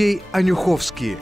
Сергей Анюховский.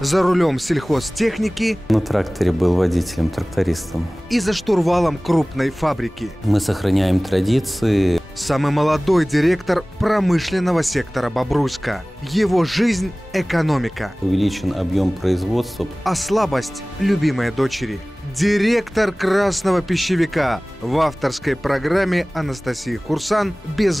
За рулем сельхозтехники На тракторе был водителем, трактористом. и за штурвалом крупной фабрики. Мы сохраняем традиции. Самый молодой директор промышленного сектора Бобруйска. Его жизнь – экономика, Увеличен объем производства. а слабость – любимые дочери. Директор красного пищевика в авторской программе Анастасии Курсан «Без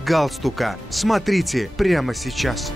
галстука». Смотрите прямо сейчас.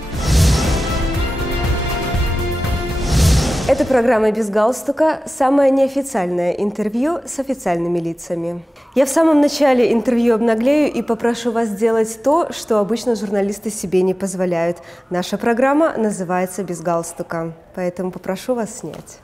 Это программа «Без галстука» – самое неофициальное интервью с официальными лицами. Я в самом начале интервью обнаглею и попрошу вас сделать то, что обычно журналисты себе не позволяют. Наша программа называется «Без галстука», поэтому попрошу вас снять.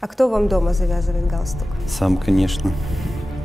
А кто вам дома завязывает галстук? Сам, конечно.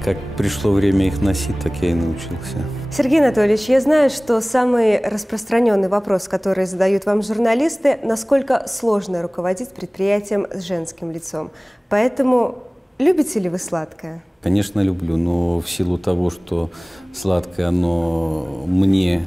Как пришло время их носить, так я и научился. Сергей Анатольевич, я знаю, что самый распространенный вопрос, который задают вам журналисты, насколько сложно руководить предприятием с женским лицом. Поэтому любите ли вы сладкое? Конечно, люблю, но в силу того, что сладкое, оно мне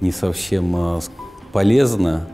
не совсем а, полезно,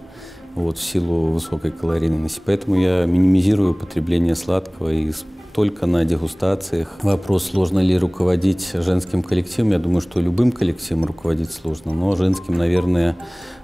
вот, в силу высокой калорийности, поэтому я минимизирую потребление сладкого и только на дегустациях. Вопрос, сложно ли руководить женским коллективом, я думаю, что любым коллективом руководить сложно, но женским, наверное,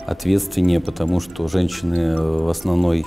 ответственнее, потому что женщины э, в основной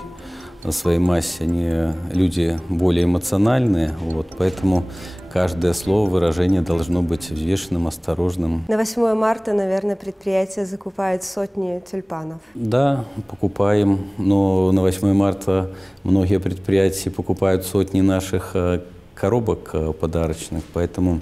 своей массе, они люди более эмоциональные, вот, поэтому каждое слово, выражение должно быть взвешенным, осторожным. На 8 марта, наверное, предприятие закупает сотни тюльпанов. Да, покупаем, но на 8 марта многие предприятия покупают сотни наших э, коробок э, подарочных, поэтому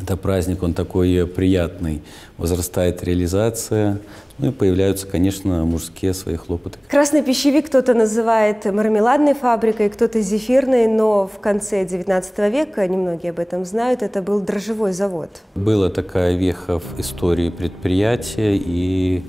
это праздник, он такой приятный. Возрастает реализация, ну и появляются, конечно, мужские свои хлопоты. Красный пищевик кто-то называет мармеладной фабрикой, кто-то зефирной, но в конце XIX века, немногие об этом знают, это был дрожжевой завод. Была такая веха в истории предприятия, и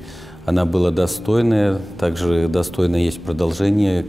она была достойная. Также достойно есть продолжение.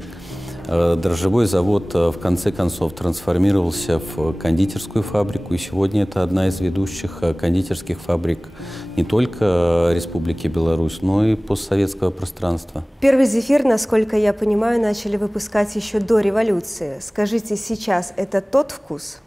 Э, Дрожжевой завод э, в конце концов трансформировался в кондитерскую фабрику, и сегодня это одна из ведущих э, кондитерских фабрик не только Республики Беларусь, но и постсоветского пространства. Первый зефир, насколько я понимаю, начали выпускать еще до революции. Скажите, сейчас это тот вкус?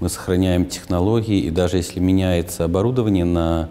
Мы сохраняем технологии, и даже если меняется оборудование, на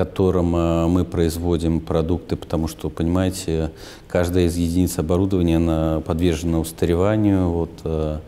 котором э, мы производим продукты, потому что, понимаете, каждая из единиц оборудования она подвержена устареванию, вот, э,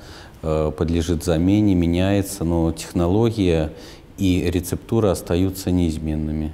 э, подлежит замене, меняется, но технология и рецептура остаются неизменными.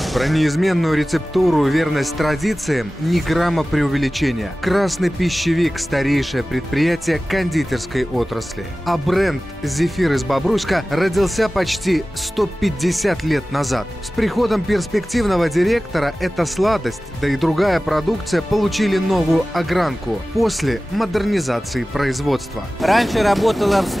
Про неизменную рецептуру, верность традициям, ни грамма преувеличения. Красный пищевик – старейшее предприятие кондитерской отрасли. А бренд «Зефир» из Бобруйска родился почти 150 лет назад. С приходом перспективного директора эта сладость, да и другая продукция получили новую огранку после модернизации производства. Раньше работало в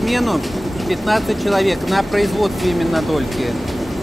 смену 15 человек на производстве именно дольки.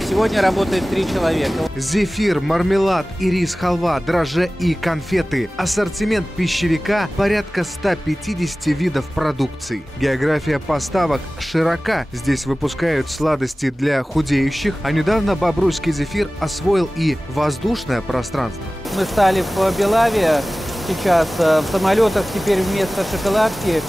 Сегодня работает 3 человека. Зефир, мармелад, ирис, халва, дрожже и конфеты. Ассортимент пищевика порядка 150 видов продукции. География поставок широка. Здесь выпускают сладости для худеющих, а недавно бобруйский зефир освоил и воздушное пространство. Мы стали в Белаве. Сейчас э, в самолетах теперь вместо шоколадки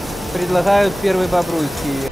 предлагают первый бобруйский.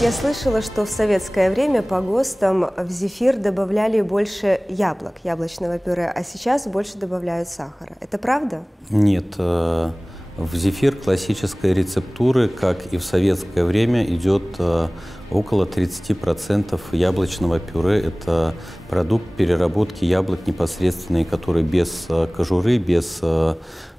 Я слышала, что в советское время по ГОСТам в зефир добавляли больше яблок, яблочного пюре, а сейчас больше добавляют сахара. Это правда? Нет, э, в зефир классической рецептуры, как и в советское время, идет э, около 30% яблочного пюре. Это продукт переработки яблок непосредственный, который без э, кожуры, без э,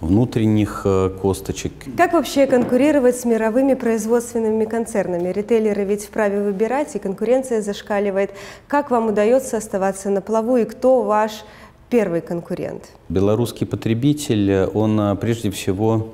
внутренних э, косточек. Как вообще конкурировать с мировыми производственными концернами? Ритейлеры ведь вправе выбирать, и конкуренция зашкаливает. Как вам удается оставаться на плаву, и кто ваш первый конкурент? Белорусский потребитель, он прежде всего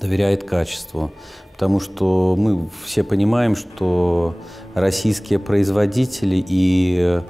доверяет качеству, потому что мы все понимаем, что российские производители и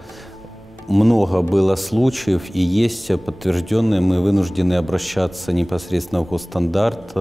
много было случаев и есть подтвержденные, мы вынуждены обращаться непосредственно в госстандарт.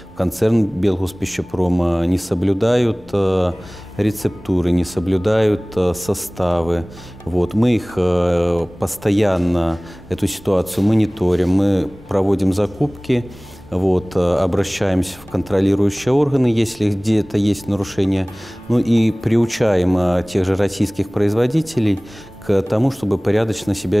Концерн Белгоспищепрома не соблюдают э, рецептуры, не соблюдают э, составы. Вот. Мы их э, постоянно, эту ситуацию мониторим, мы проводим закупки, вот, обращаемся в контролирующие органы, если где-то есть нарушения, ну и приучаем тех же российских производителей к тому, чтобы порядочно себя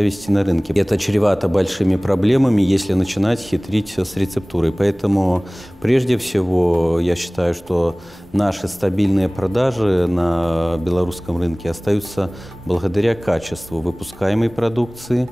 вести на рынке. Это чревато большими проблемами, если начинать хитрить с рецептурой. Поэтому прежде всего я считаю, что наши стабильные продажи на белорусском рынке остаются благодаря качеству выпускаемой продукции,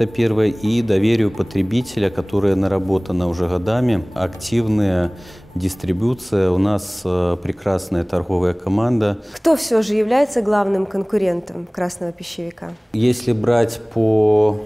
это первое, и доверию потребителя, которое наработано уже годами, активные дистрибуция. У нас э, прекрасная торговая команда. Кто все же является главным конкурентом красного пищевика? Если брать по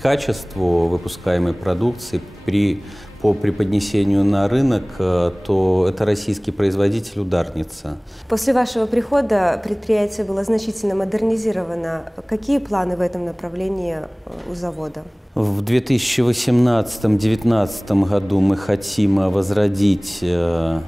качеству выпускаемой продукции, при по преподнесению на рынок, э, то это российский производитель «Ударница». После вашего прихода предприятие было значительно модернизировано. Какие планы в этом направлении э, у завода? В 2018-2019 году мы хотим возродить э,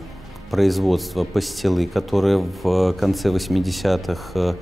производство пастилы, которое в конце 80-х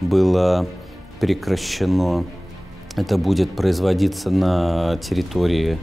было прекращено. Это будет производиться на территории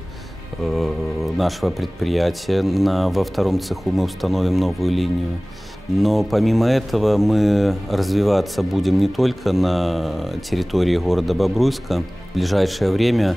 нашего предприятия. На, во втором цеху мы установим новую линию. Но помимо этого мы развиваться будем не только на территории города Бобруйска. В ближайшее время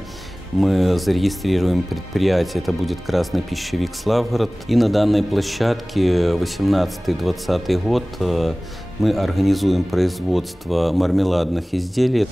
мы зарегистрируем предприятие, это будет «Красный пищевик Славгород». И на данной площадке 18-20 год э, мы организуем производство мармеладных изделий.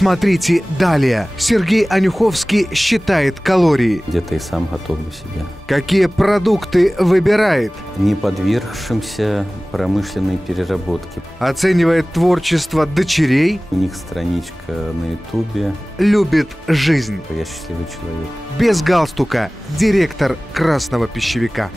Смотрите далее. Сергей Анюховский считает калории. Где-то и сам готовлю себе. Какие продукты выбирает? Не подвергшимся промышленной переработке. Оценивает творчество дочерей. У них страничка на ютубе. Любит жизнь. Я счастливый человек. Без галстука. Директор «Красного пищевика».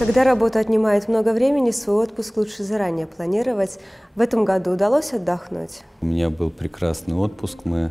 Когда работа отнимает много времени, свой отпуск лучше заранее планировать. В этом году удалось отдохнуть? У меня был прекрасный отпуск. Мы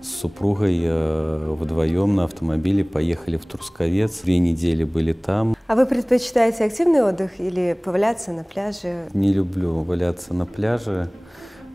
с супругой э, вдвоем на автомобиле поехали в Трусковец. Две недели были там. А вы предпочитаете активный отдых или поваляться на пляже? Не люблю валяться на пляже.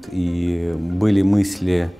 И были мысли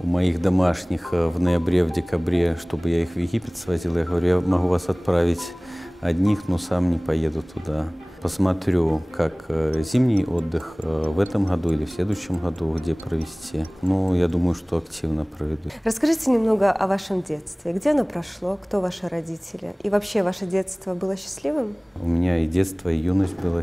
у моих домашних э, в ноябре, в декабре, чтобы я их в Египет свозил. Я говорю, я могу вас отправить одних, но сам не поеду туда. Посмотрю, как э, зимний отдых э, в этом году или в следующем году, где провести. Ну, я думаю, что активно проведу. Расскажите немного о вашем детстве. Где оно прошло? Кто ваши родители? И вообще, ваше детство было счастливым? У меня и детство, и юность было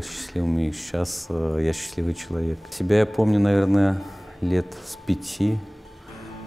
счастливым, и сейчас э, я счастливый человек. Себя я помню, наверное, лет с пяти,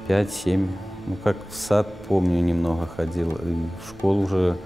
пять-семь. Ну, как в сад, помню, немного ходил. И в школу уже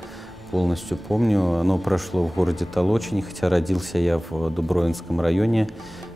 полностью помню. Оно прошло в городе Толочине, хотя родился я в Дубровинском районе.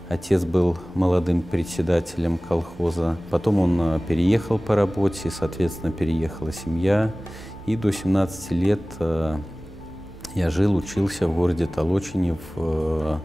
Отец был молодым председателем колхоза. Потом он э, переехал по работе, соответственно, переехала семья. И до 17 лет э, я жил, учился в городе Толочине. В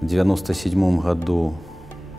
97 э, году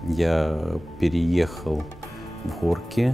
я переехал в Горки,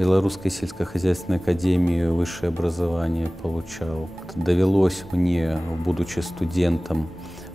Белорусской сельскохозяйственной академии высшее образование получал. Довелось мне, будучи студентом,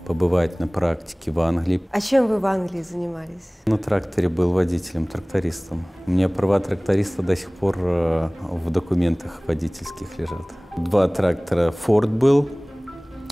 побывать на практике в Англии. А чем вы в Англии занимались? На тракторе был водителем, трактористом. У меня права тракториста до сих пор э, в документах водительских лежат. Два трактора Ford был,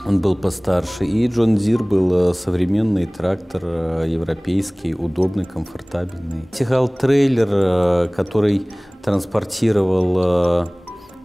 он был постарше, и John Deere был э, современный трактор, э, европейский, удобный, комфортабельный. Тягал трейлер, который транспортировал э,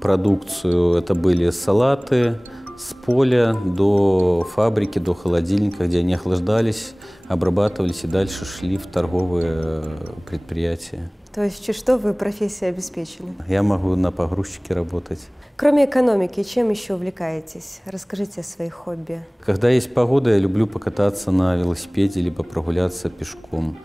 продукцию. Это были салаты с поля до фабрики, до холодильника, где они охлаждались, обрабатывались и дальше шли в торговые э, предприятия. То есть что вы профессии обеспечены? Я могу на погрузчике работать. Кроме экономики, чем еще увлекаетесь? Расскажите о своих хобби. Когда есть погода, я люблю покататься на велосипеде, либо прогуляться пешком.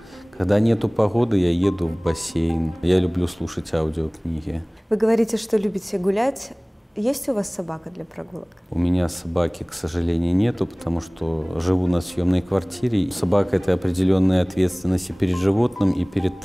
Когда нету погоды, я еду в бассейн. Я люблю слушать аудиокниги. Вы говорите, что любите гулять. Есть у вас собака для прогулок? У меня собаки, к сожалению, нету, потому что живу на съемной квартире. Собака – это определенная ответственность и перед животным, и перед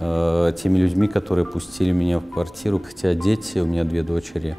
э, э, теми людьми, которые пустили меня в квартиру. Хотя дети, у меня две дочери,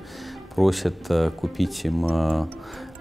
просят э, купить им э,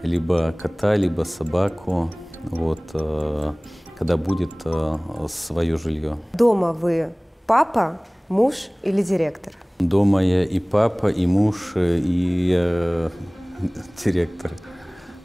либо кота, либо собаку, вот, э, когда будет э, свое жилье. Дома вы папа, муж или директор? Дома я и папа, и муж, и э, директор.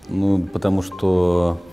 Ну, потому что э,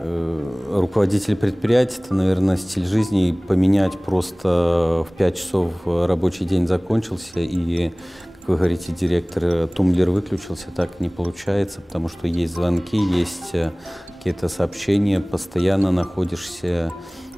руководитель предприятия, это, наверное, стиль жизни поменять просто в 5 часов рабочий день закончился, и, как вы говорите, директор, тумблер выключился, так не получается, потому что есть звонки, есть э, какие-то сообщения, постоянно находишься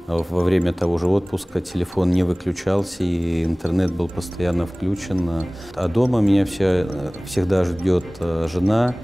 во время того же отпуска телефон не выключался, и интернет был постоянно включен. А дома меня все, всегда ждет э, жена,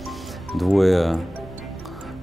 двое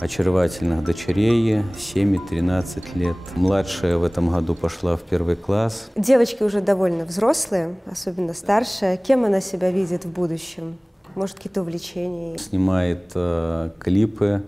очаровательных дочерей, 7 и 13 лет. Младшая в этом году пошла в первый класс. Девочки уже довольно взрослые, особенно старшая. Кем она себя видит в будущем? Может, какие-то увлечения? Снимает э, клипы,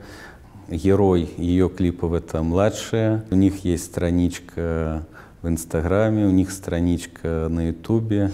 Герой ее клипов — это младшая. У них есть страничка в Инстаграме, у них страничка на Ютубе.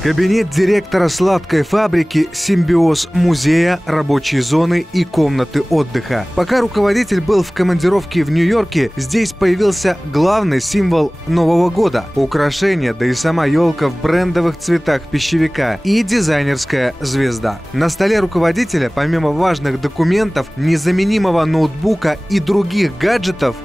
Кабинет директора сладкой фабрики «Симбиоз» музея, рабочей зоны и комнаты отдыха. Пока руководитель был в командировке в Нью-Йорке, здесь появился главный символ Нового года – украшение, да и сама елка в брендовых цветах пищевика и дизайнерская звезда. На столе руководителя, помимо важных документов, незаменимого ноутбука и других гаджетов,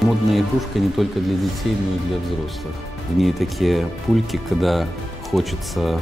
Модная игрушка не только для детей, но и для взрослых. В ней такие пульки, когда хочется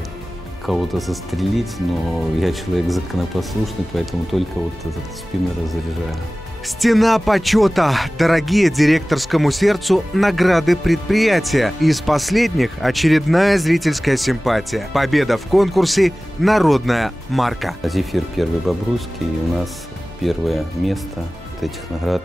кого-то застрелить, но я человек законопослушный, поэтому только вот этот спиннер разряжаю. Стена почета. Дорогие директорскому сердцу награды предприятия. Из последних очередная зрительская симпатия. Победа в конкурсе «Народная марка». Зефир первый Бобруйский, и у нас первое место вот этих наград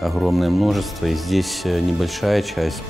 огромное множество, и здесь э, небольшая часть.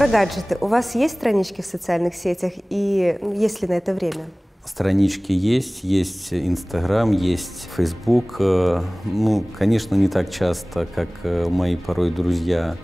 Про гаджеты. У вас есть странички в социальных сетях и ну, есть ли на это время? Странички есть, есть Инстаграм, есть Фейсбук. Э, Ну, конечно, не так часто, как э, мои порой друзья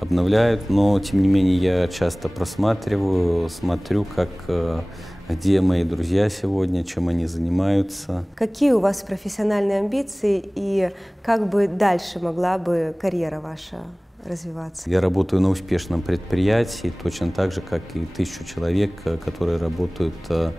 обновляют, но тем не менее я часто просматриваю, смотрю, как, э, где мои друзья сегодня, чем они занимаются. Какие у вас профессиональные амбиции и как бы дальше могла бы карьера ваша развиваться? Я работаю на успешном предприятии, точно так же, как и тысячу человек, э, которые работают э,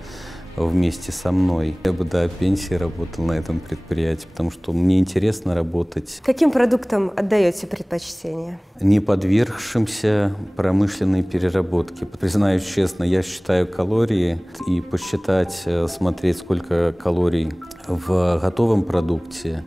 вместе со мной. Я бы до пенсии работал на этом предприятии, потому что мне интересно работать Каким продуктам отдаете предпочтение? не подвергшимся промышленной переработке. Признаюсь честно, я считаю калории и посчитать, э, смотреть, сколько калорий в готовом продукте,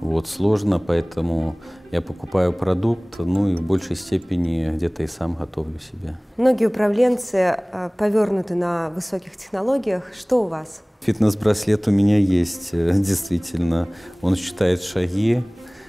вот, сложно, поэтому я покупаю продукт, ну и в большей степени где-то и сам готовлю себе. Многие управленцы э, повернуты на высоких технологиях. Что у вас? Фитнес-браслет у меня есть, э, действительно. Он считает шаги,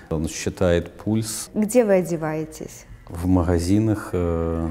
он считает пульс. Где вы одеваетесь? В магазинах э,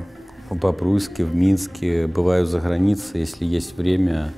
в Бобруйске, в Минске, бываю за границей, если есть время,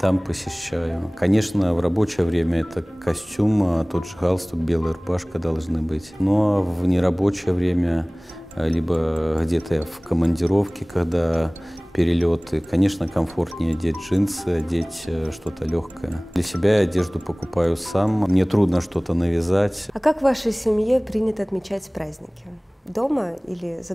там посещаю. Конечно, в рабочее время это костюм, а тот же галстук, белая рубашка должны быть. Но в нерабочее время, э, либо где-то в командировке, когда перелеты, конечно, комфортнее одеть джинсы, одеть э, что-то легкое. Для себя я одежду покупаю сам. Мне трудно что-то навязать. А как в вашей семье принято отмечать праздники? Дома или за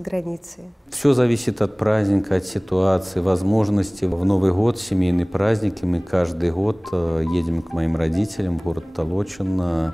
границей? Все зависит от праздника, от ситуации, возможностей. В Новый год, семейные праздники, мы каждый год э, едем к моим родителям в город Толочин.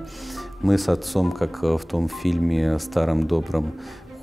Мы с отцом, как э, в том фильме «Старом добром»,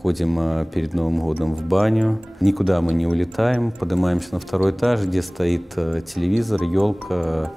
ходим э, перед Новым годом в баню. Никуда мы не улетаем, поднимаемся на второй этаж, где стоит телевизор, елка,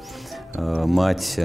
мать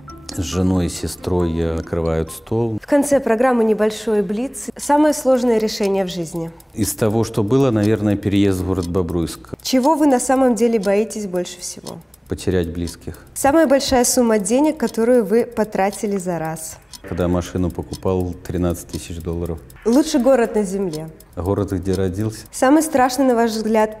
с женой и сестрой э, накрывают стол. В конце программы небольшой блиц. Самое сложное решение в жизни. Из того, что было, наверное, переезд в город Бобруйск. Чего вы на самом деле боитесь больше всего? Потерять близких. Самая большая сумма денег, которую вы потратили за раз. Когда машину покупал, 13 тысяч долларов. Лучший город на Земле. Город, где родился, Самый страшный, на ваш взгляд,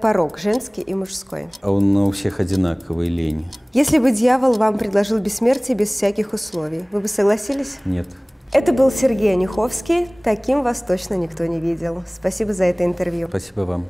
порог, женский и мужской. а он у всех одинаковый, лень. Если бы дьявол вам предложил бессмертие без всяких условий, вы бы согласились? Нет. Это был Сергей Анюховский. Таким вас точно никто не видел. Спасибо за это интервью. Спасибо вам.